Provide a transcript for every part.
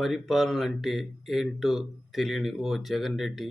పరిపాలన అంటే ఏంటో తెలియని ఓ జగన్ రెడ్డి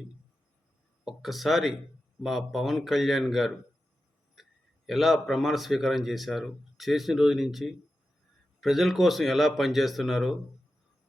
ఒక్కసారి మా పవన్ కళ్యాణ్ గారు ఎలా ప్రమాణ స్వీకారం చేశారు చేసిన రోజు నుంచి ప్రజల కోసం ఎలా పనిచేస్తున్నారో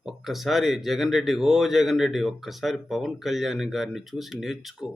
ఒక్కసారి జగన్ రెడ్డి ఓ జగన్ రెడ్డి ఒక్కసారి పవన్ కళ్యాణ్ గారిని చూసి నేర్చుకో.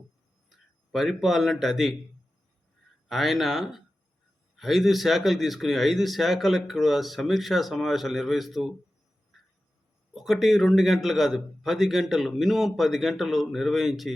పరిపాలన అంటే అది. ఆయన ఐదు శాఖలు తీసుకుని ఐదు శాఖలకు కూడా సమీక్షా సమావేశాలు నిర్వహిస్తూ ఒకటి రెండు గంటలు కాదు పది గంటలు మినిమం పది గంటలు నిర్వహించి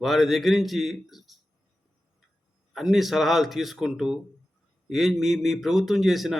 వారి దగ్గర నుంచి అన్ని సలహాలు తీసుకుంటూ ఏ మీ మీ ప్రభుత్వం చేసిన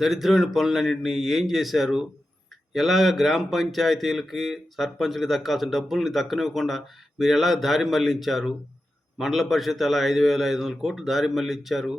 దరిద్రమైన పనులన్నింటినీ ఏం చేశారు? ఎలాగ గ్రామ పంచాయతీలకి సర్పంచ్కి దక్కాల్సిన డబ్బుల్ని దక్కనివ్వకుండా మీరు ఎలా దారి మళ్ళించారు? మండల పరిషత్ అలా ఐదు వేల ఐదు వందల కోట్లు దారి మళ్ళించారు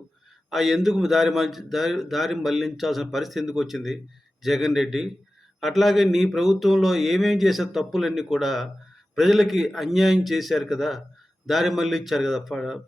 ఆ ఎందుకు దారి మళ్ళి దారి దారి మళ్ళించాల్సిన పరిస్థితి ఎందుకు వచ్చింది? జగన్ రెడ్డి అట్లాగే నీ ప్రభుత్వంలో ఏమేం చేసే తప్పులన్నీ కూడా ప్రజలకి అన్యాయం చేశారు కదా దారి మళ్ళీ ఇచ్చారు కదా. ప-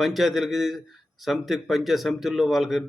పంచాయతీలకి సమితి పంచాయతీ సమితుల్లో వాళ్ళకి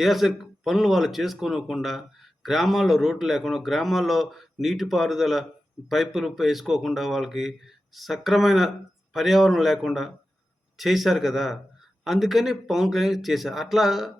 చేసే పనులు వాళ్ళు చేసుకోనకుండా గ్రామాల్లో రోడ్లు లేకుండా గ్రామాల్లో నీటిపారుదల పైపులు వేసుకోకుండా వాళ్ళకి సక్రమైన పర్యావరణం లేకుండా చేశారు కదా. అందుకని పవన్ కళ్యాణ్ చేశారు. అట్లా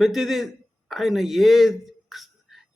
ప్రతిదీ ఆయన ఏ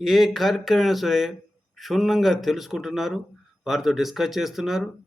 ఏ కార్యక్రమం సరే క్షుణ్ణంగా తెలుసుకుంటున్నారు వారితో డిస్కస్ చేస్తున్నారు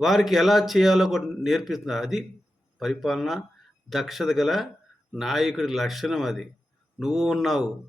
వారికి ఎలా చేయాలో కూడా నేర్పిస్తున్నారు. అది పరిపాలన దక్షత గల నాయకుడి లక్షణం అది. నువ్వు ఉన్నావు.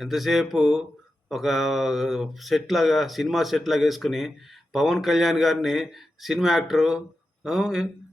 ఎంతసేపు ఒక సెట్ లాగా సినిమా సెట్ లాగా వేసుకుని పవన్ కళ్యాణ్ గారిని సినిమా యాక్టరు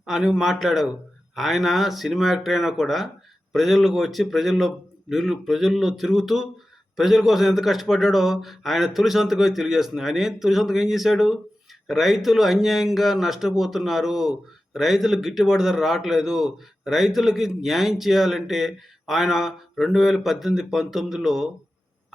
అని మాట్లాడావు. ఆయన సినిమా యాక్టర్ అయినా కూడా ప్రజలకు వచ్చి ప్రజల్లో నిలు ప్రజల్లో తిరుగుతూ ప్రజల కోసం ఎంత కష్టపడ్డాడో ఆయన తొలి సంతకం తెలియజేస్తుంది. ఆయన ఏం తొలి సంతకం ఏం చేశాడు? రైతులు అన్యాయంగా నష్టపోతున్నారు. రైతులు గిట్టుబాటు ధర రావట్లేదు. రైతులకి న్యాయం చేయాలంటే ఆయన రెండు వేల పద్దెనిమిది పంతొమ్మిదిలో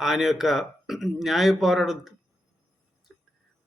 ఆయన యొక్క న్యాయ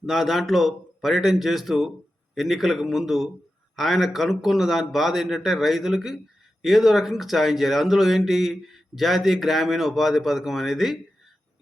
నా దాంట్లో పర్యటన చేస్తూ ఎన్నికలకు ముందు ఆయన కనుక్కున్న దాని బాధ ఏంటంటే రైతులకి ఏదో రకంగా సాయం చేయాలి. అందులో ఏంటి? జాతీయ గ్రామీణ ఉపాధి పథకం అనేది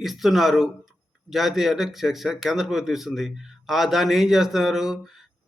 ఇస్తున్నారు. జాతీయ అంటే కేంద్ర ప్రభుత్వం ఇస్తుంది. ఆ దాన్ని ఏం చేస్తున్నారు?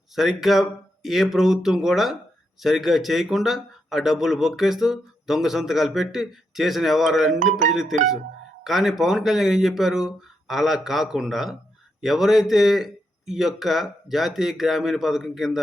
సరిగ్గా ఏ ప్రభుత్వం కూడా సరిగ్గా చేయకుండా ఆ డబ్బులు బొక్కేస్తూ దొంగ సంతకాలు పెట్టి చేసిన వ్యవహారాలన్నీ ప్రజలకు తెలుసు. కానీ పవన్ కళ్యాణ్ ఏం చెప్పారు? అలా కాకుండా ఎవరైతే ఈ యొక్క జాతీయ గ్రామీణ పథకం కింద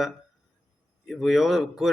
ఎవరు ఎవ-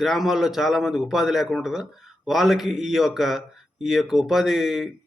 గ్రామాల్లో చాలామంది ఉపాధి లేకుండా ఉంటుందో? వాళ్ళకి ఈ యొక్క ఈ యొక్క ఉపాధి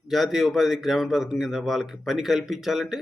జాతీయ ఉపాధి గ్రామీణ పథకం కింద వాళ్ళకి పని కల్పించాలంటే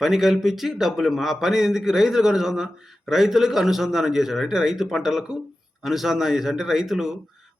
పని కల్పించి డబ్బులు ఆ పని ఎందుకు రైతులకు అనుసంధానం రైతులకు అనుసంధానం చేశాడు అంటే రైతు పంటలకు అనుసంధానం చేశాడు అంటే రైతులు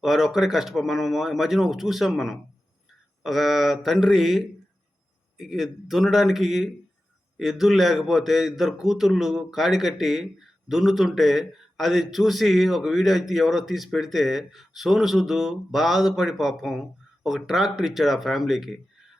వారు ఒక్కరే కష్టపడి మనం ఈ మధ్యన చూసాం మనం. ఒక తండ్రి దున్నడానికి ఎద్దులు లేకపోతే ఇద్దరు కూతుర్లు కాడి కట్టి దున్నుతుంటే అది చూసి ఒక వీడియో అయితే ఎవరో తీసి పెడితే సోను సుద్దు బాధపడి పాపం ఒక ట్రాక్టర్ ఇచ్చాడు ఆ ఫ్యామిలీకి.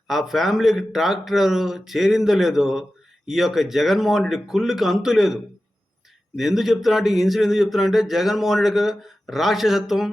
ఆ ఫ్యామిలీకి ట్రాక్టర్ చేరిందో లేదో ఈ యొక్క జగన్మోహన్ రెడ్డి కుళ్ళుకి అంతు లేదు. నేను ఎందుకు చెప్తున్నా అంటే ఈ ఇన్సిడెంట్ ఎందుకు చెప్తున్నా అంటే జగన్మోహన్ రెడ్డి రాక్షసత్వం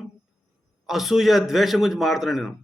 అసూయ ద్వేషం గురించి మాట్లాడుతున్నాను నేను.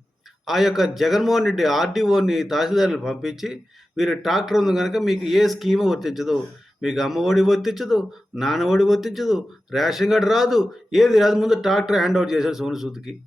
ఆ యొక్క జగన్మోహన్ రెడ్డి ఆర్డీఓని తహసీల్దారులు పంపించి మీరు ట్రాక్టర్ ఉంది కనుక మీకు ఏ స్కీము వర్తించదు మీకు అమ్మఒడి వర్తించదు నాన్నఒడి వర్తించదు రేషన్ కార్డు రాదు ఏది రాదు. ముందు ట్రాక్టర్ హ్యాండ్ అవుట్ చేశాడు సోను సూద్కి.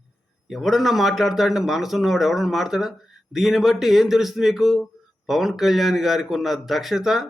ఎవడన్నా మాట్లాడతాడంటే మనసున్నవాడు ఎవడన్నా మాట్లాడా? దీన్ని బట్టి ఏం తెలుస్తుంది మీకు? పవన్ కళ్యాణ్ గారికి ఉన్న దక్షత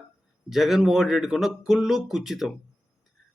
జగన్మోహన్ రెడ్డికి ఉన్న కుళ్ళు కుచ్చితం.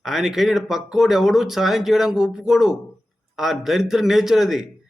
ఆయనకైనా పక్కోడు ఎవడు సాయం చేయడానికి ఒప్పుకోడు. ఆ దరిద్ర నేచర్ అది.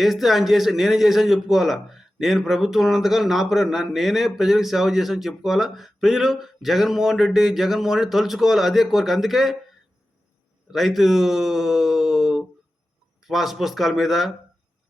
చేస్తే ఆయన చేసి నేనే చేశాను చెప్పుకోవాలా? నేను ప్రభుత్వం ఉన్నంతకాలం నా ప్ర నేనే ప్రజలకు సేవ చేశాను చెప్పుకోవాలా? ప్రజలు జగన్మోహన్ రెడ్డి జగన్మోహన్ రెడ్డి తలుచుకోవాలి అదే కోరిక. అందుకే రైతు పాస్ పుస్తకాల మీద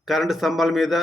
కరెంటు స్తంభాల మీద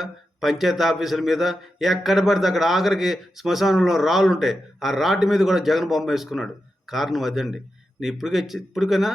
పంచాయతీ ఆఫీసుల మీద ఎక్కడ పడితే అక్కడ ఆఖరికి శ్మశానంలో రాళ్ళు ఉంటాయి. ఆ రాటి మీద కూడా జగన్ బొమ్మ వేసుకున్నాడు. కారణం అదండి. నేను ఇప్పటికే ఇప్పటికైనా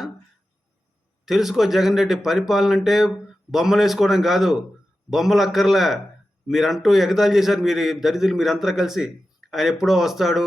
తెలుసుకో జగన్ రెడ్డి పరిపాలన అంటే బొమ్మలు వేసుకోవడం కాదు. బొమ్మలు అక్కర్లే. మీరంటూ ఎగదాలు చేశారు. మీరు దరిద్రులు మీరంతా కలిసి. ఆయన ఎప్పుడో వస్తాడు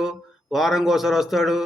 వారంకి ఒకసారి వస్తాడు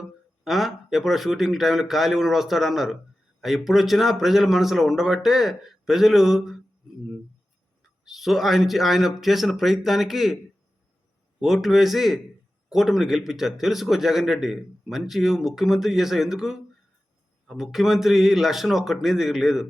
ఎప్పుడో షూటింగ్ టైంలో ఖాళీ ఉన్నప్పుడు వస్తాడు అన్నారు. ఎప్పుడు వచ్చినా ప్రజల మనసులో ఉండబట్టే ప్రజలు సో ఆయన ఆయన చేసిన ప్రయత్నానికి ఓట్లు వేసి కూటమిని గెలిపించారు. తెలుసుకో జగన్ రెడ్డి మంచి ముఖ్యమంత్రి చేసావు ఎందుకు? ఆ ముఖ్యమంత్రి లక్షణం ఒక్కటి నీ దగ్గర లేదు.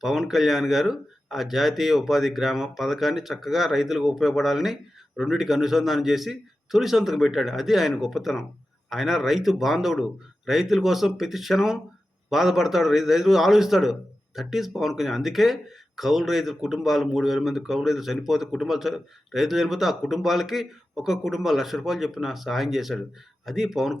పవన్ కళ్యాణ్ గారు ఆ జాతీయ ఉపాధి గ్రామ పథకాన్ని చక్కగా రైతులకు ఉపయోగపడాలని రెండింటికి అనుసంధానం చేసి తొలి సంతకం పెట్టాడు. అది ఆయన గొప్పతనం. ఆయన రైతు బాంధవుడు. రైతుల కోసం ప్రతి క్షణం బాధపడతాడు. రైతు ఆలోచిస్తాడు. That is Pawan Kalyan. అందుకే కౌలు రైతుల కుటుంబాలు మూడు వేల మంది కౌలు రైతులు చనిపోతే కుటుంబాలు రైతులు చనిపోతే ఆ కుటుంబాలకి ఒక కుటుంబం లక్ష రూపాయలు చెప్పిన సహాయం చేశాడు. అది పవన్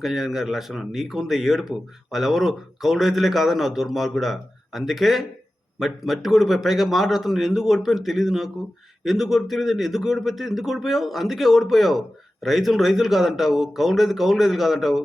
కళ్యాణ్ గారి లక్షణం. నీకుంది ఏడుపు. వాళ్ళెవరు కౌలు రైతులే కాదన్న దుర్మార్గుడా. అందుకే మట్టి మట్టి ఓడిపోయి పైగా మాట్లాడుతున్నాను నేను ఎందుకు ఓడిపోయాను తెలియదు నాకు. ఎందుకు ఓడి తెలియదు ఎందుకు ఓడిపోతే ఎందుకు ఓడిపోయావు? అందుకే ఓడిపోయావు. రైతులు రైతులు కాదంటావు. కౌలు రైతు కౌలు రైతులు కాదంటావు.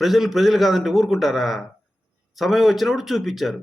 ప్రజలు ప్రజలు కాదంటే ఊరుకుంటారా? సమయం వచ్చినప్పుడు చూపించారు.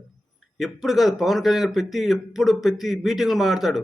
ఎప్పుడు కాదు పవన్ కళ్యాణ్ గారు ప్రతి ఎప్పుడు ప్రతి మీటింగ్లు మాట్లాడతాడు.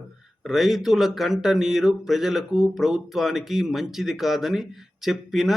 రైతుల కంట నీరు ప్రజలకు ప్రభుత్వానికి మంచిది కాదని చెప్పిన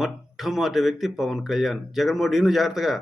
మొట్టమొదటి వ్యక్తి పవన్ కళ్యాణ్. జగన్మోహన్ నేను జాగ్రత్తగా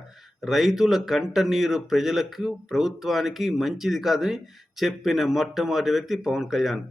రైతుల కంట నీరు ప్రజలకు ప్రభుత్వానికి మంచిది కాదని చెప్పిన మొట్టమొదటి వ్యక్తి పవన్ కళ్యాణ్.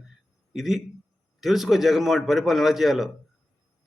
ఇది తెలుసుకో జగన్మోహన్ పరిపాలన ఎలా చేయాలో.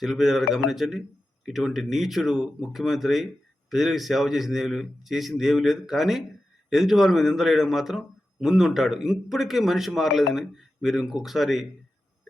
తెలుగు ప్రజలు గమనించండి. ఇటువంటి నీచుడు ముఖ్యమంత్రి అయి ప్రజలకు సేవ చేసింది ఏమి చేసింది ఏమీ లేదు. కానీ ఎదుటి వాళ్ళ మీద నిందలేయడం మాత్రం ముందుంటాడు. ఇప్పటికీ మనిషి మారలేదని మీరు ఇంకొకసారి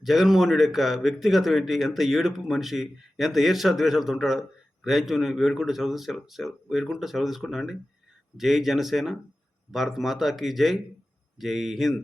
జగన్మోహన్ రెడ్డి యొక్క వ్యక్తిగతం ఏంటి ఎంత ఏడుపు మనిషి ఎంత ఈర్షా ద్వేషాలతో ఉంటాడో గ్రహించుకుని వేడుకుంటూ సెలవు సెలవు వేడుకుంటూ సెలవు తీసుకుంటున్నా అండి జై జనసేన భారత్ మాతాకి జై జై హింద్.